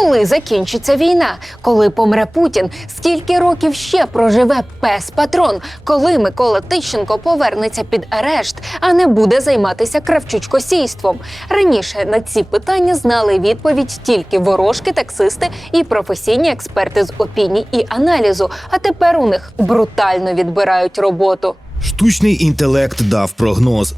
Коли закінчиться війна? Коли помре Путін? Скільки років ще проживе пес патрон? Коли Микола Тищенко повернеться під арешт, а не буде займатися кравчучкосійством? Раніше на ці питання знали відповідь тільки ворожки, таксисти і професійні експерти з опіній і аналізу. А тепер у них брутально відбирають роботу. Штучний інтелект дав прогноз,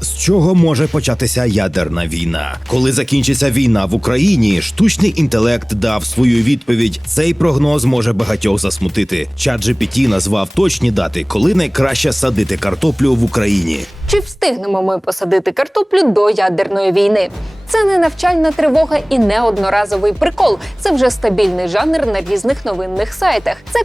з чого може початися ядерна війна. Коли закінчиться війна в Україні, штучний інтелект дав свою відповідь. Цей прогноз може багатьох засмутити. Чат GPT назвав точні дати, коли найкраще садити картоплю в Україні. Чи встигнемо ми посадити картоплю до ядерної війни? Це не навчальна тривога і не одноразовий прикол. Це вже стабільний жанр на різних новинних сайтах. Це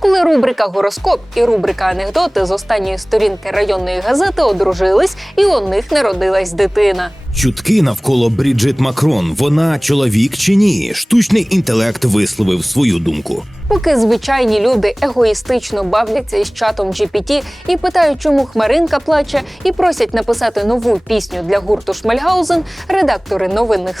коли рубрика Гороскоп і рубрика Анекдоти з останньої сторінки районної газети одружились, і у них народилась дитина. Чутки навколо Бріджит Макрон. Вона чоловік чи ні? Штучний інтелект висловив свою думку. Поки звичайні люди егоїстично бавляться із чатом GPT і питають, чому хмаринка плаче, і просять написати нову пісню для гурту Шмальгаузен, редактори новинних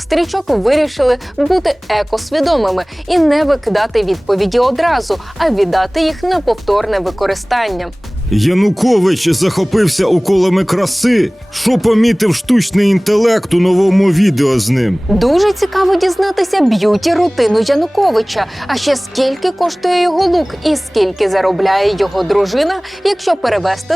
стрічок вирішили бути екосвідомими і не викидати відповіді одразу, а віддати їх на повторне використання. Янукович захопився уколами краси. Що помітив штучний інтелект у новому відео з ним? Дуже цікаво дізнатися б'юті рутину Януковича. А ще скільки коштує його лук і скільки заробляє його дружина, якщо перевести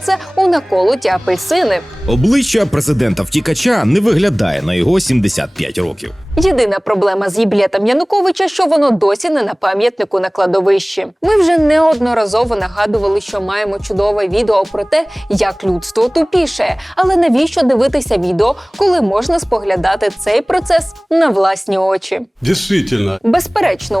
це у наколоті апельсини. Обличчя президента втікача не виглядає на його 75 років. Єдина проблема з їблетом Януковича, що воно досі не на пам'ятнику на кладовищі. Ми вже неодноразово нагадували, що маємо чудове відео про те, як людство тупішає. Але навіщо дивитися відео, коли можна споглядати цей процес на власні очі? Действительно, Безперечно,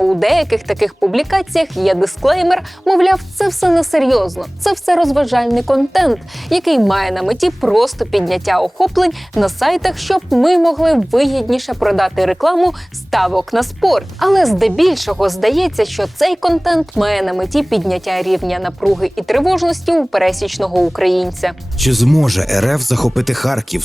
у деяких таких публікаціях є дисклеймер, мовляв, це все несерйозно, це все розважальний контент, який має на меті просто підняття охоплень на сайтах, щоб ми могли вигідніше продати рекламу ставок на спорт. Але здебільшого здається, що цей контент має на меті підняття рівня напруги і тривожності у пересічного українця. Чи зможе РФ захопити Харків,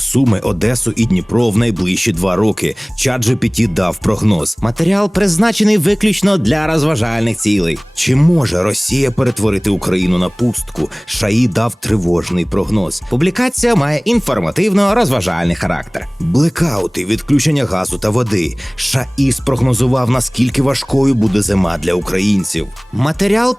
Суми, Одесу і Дніпро в найближчі два роки? Чат GPT дав прогноз. Матеріал призначений виключно для розважальних цілей. Чи може Росія перетворити Україну на пустку? Шаї дав тривожний прогноз. Публікація має інформативно-розважальний характер. Блекаути, відключення газу та води. Шаї спрогнозував, наскільки важкою буде зима для українців. Матеріал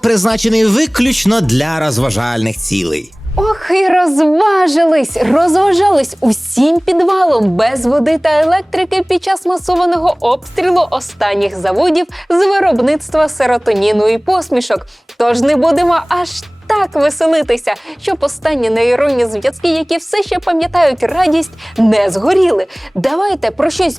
призначений виключно для розважальних цілей. Ох, і розважились, розважались усім підвалом без води та електрики під час масованого обстрілу останніх заводів з виробництва серотоніну і посмішок. Тож не будемо аж так веселитися, щоб останні нейронні зв'язки, які все ще пам'ятають радість, не згоріли. Давайте про щось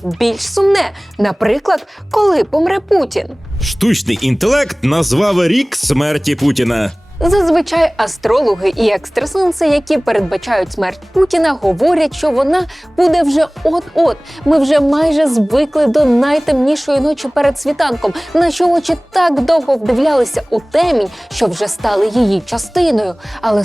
більш сумне. Наприклад, коли помре Путін. Штучний інтелект назвав рік смерті Путіна. Зазвичай астрологи і екстрасенси, які передбачають смерть Путіна, говорять, що вона буде вже от-от. Ми вже майже звикли до найтемнішої ночі перед світанком. Наші очі так довго вдивлялися у темінь, що вже стали її частиною. Але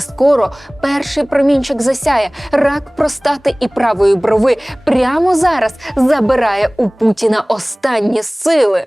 скоро перший промінчик засяє. Рак простати і правої брови прямо зараз забирає у Путіна останні сили.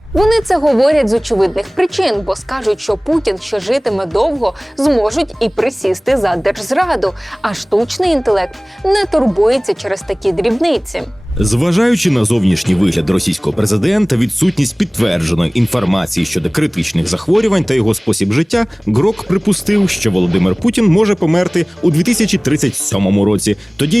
Вони це говорять з очевидних причин, бо скажуть, що Путін, що житиме довго, зможуть і присісти за держзраду, а штучний інтелект не турбується через такі дрібниці. Зважаючи на зовнішній вигляд російського президента, відсутність підтвердженої інформації щодо критичних захворювань та його спосіб життя, Грок припустив, що Володимир Путін може померти у 2037 році. Тоді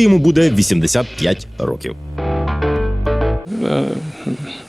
йому буде 85 років.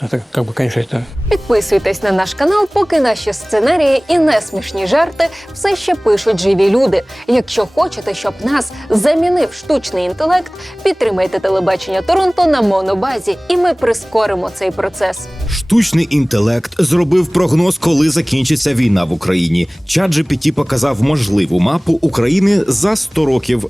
Это, как бы, конечно, это Підписуйтесь на наш канал, поки наші сценарії і несмішні жарти все ще пишуть живі люди. Якщо хочете, щоб нас замінив штучний інтелект, підтримайте телебачення Торонто на монобазі, і ми прискоримо цей процес. Штучний інтелект зробив прогноз, коли закінчиться війна в Україні. Чат GPT показав можливу мапу України за 100 років.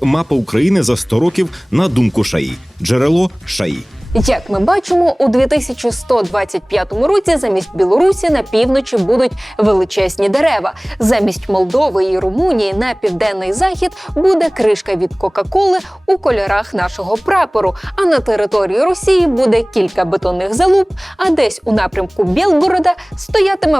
Мапа України за 100 років на думку Шаї. Джерело Шаї. Як ми бачимо, у 2125 році замість Білорусі на півночі будуть величезні дерева. Замість Молдови і Румунії на південний захід буде кришка від Кока-Коли у кольорах нашого прапору. А на території Росії буде кілька бетонних залуб, а десь у напрямку Білгорода стоятиме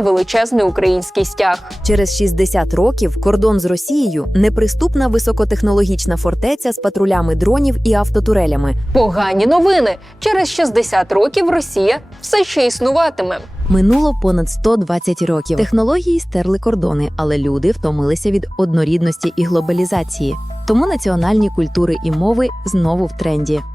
величезний український стяг. Через 60 років кордон з Росією неприступна високотехнологічна фортеця з патрулями дронів і автотурелями. Погані новини. Через 60 років Росія все ще існуватиме. Минуло понад 120 років. Технології стерли кордони, але люди втомилися від однорідності і глобалізації. Тому національні культури і мови знову в тренді.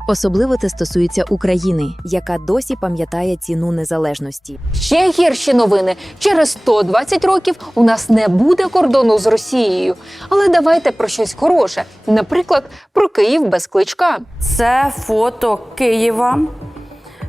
Особливо це стосується України, яка досі пам'ятає ціну незалежності. Ще гірші новини. Через 120 років у нас не буде кордону з Росією. Але давайте про щось хороше. Наприклад, про Київ без кличка. Це фото Києва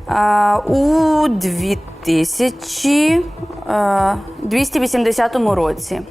е, у 2280 році.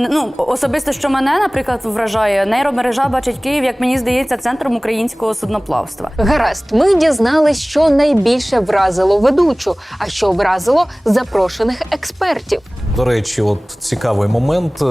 Ну, особисто, що мене, наприклад, вражає, нейромережа бачить Київ, як мені здається, центром українського судноплавства. Гаразд, ми дізналися, що найбільше вразило ведучу, а що вразило запрошених експертів. До речі, от цікавий момент. е,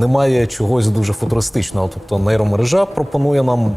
Немає чогось дуже футуристичного. Тобто нейромережа пропонує нам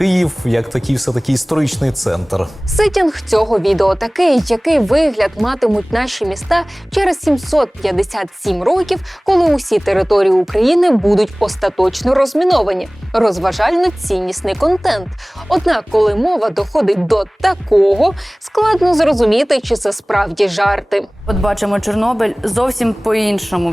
Київ як такий все таки історичний центр. Сетінг цього відео такий, який вигляд матимуть наші міста через 757 років, коли усі території України будуть остаточно розміновані. Розважально ціннісний контент. Однак, коли мова доходить до такого, складно зрозуміти, чи це справді жарти. От бачимо Чорнобиль зовсім по-іншому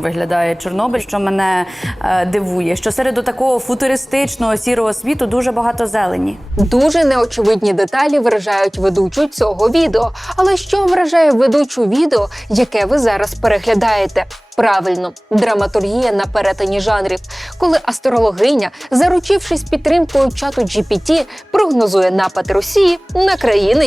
виглядає Чорнобиль, що мене е, дивує, що серед такого футуристичного сірого світу дуже багато зелені. Дуже неочевидні деталі вражають ведучу цього відео. Але що вражає ведучу відео, яке ви зараз переглядаєте? Правильно, драматургія на перетині жанрів, коли астрологиня, заручившись підтримкою чату GPT, прогнозує напад Росії на країни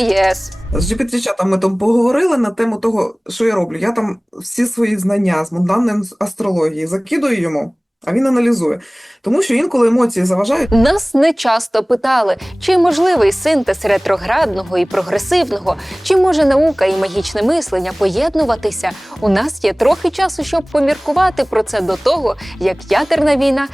ЄС. З GPT-чатом ми там поговорили на тему того, що я роблю. Я там всі свої знання з мунданної астрології закидую йому, а він аналізує. Тому що інколи емоції заважають. Нас не часто питали, чи можливий синтез ретроградного і прогресивного, чи може наука і магічне мислення поєднуватися. У нас є трохи часу, щоб поміркувати про це до того, як ядерна війна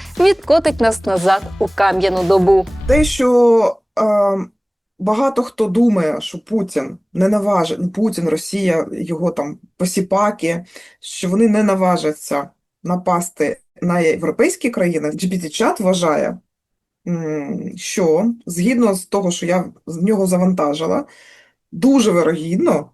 відкотить нас назад у кам'яну добу. Те, що е, багато хто думає, що Путін не наважить, Путін, Росія, його там посіпаки, що вони не наважаться напасти на європейські країни, GPT-чат вважає, що згідно з того, що я з нього завантажила, дуже вирогідно,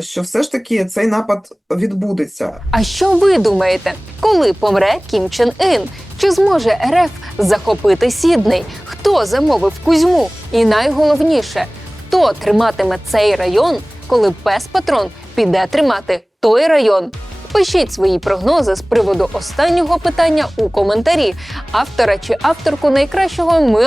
що все ж таки цей напад відбудеться. А що ви думаєте, коли помре Кім Чен Ін? Чи зможе РФ захопити Сідней? Хто замовив Кузьму? І найголовніше, хто триматиме цей район, коли пес патрон піде тримати той район? Пишіть свої прогнози з приводу останнього питання у коментарі. Автора чи авторку найкращого ми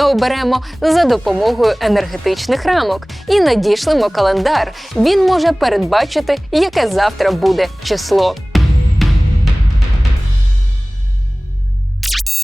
оберемо за допомогою енергетичних рамок і надішлемо календар. Він може передбачити, яке завтра буде число.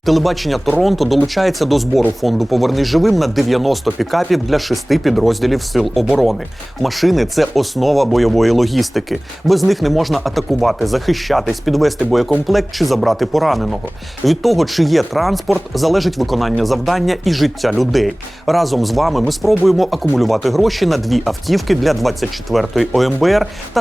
Телебачення Торонто долучається до збору фонду Повернись живим на 90 пікапів для шести підрозділів сил оборони. Машини це основа бойової логістики. Без них не можна атакувати, захищатись, підвести боєкомплект чи забрати пораненого. Від того, чи є транспорт, залежить виконання завдання і життя людей. Разом з вами ми спробуємо акумулювати гроші на дві автівки для 24-ї ОМБР та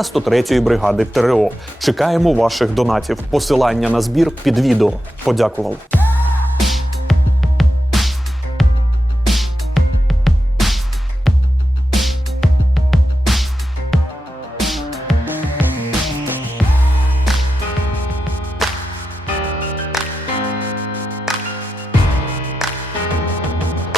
103-ї бригади ТРО. Чекаємо ваших донатів. Посилання на збір під відео. Подякували.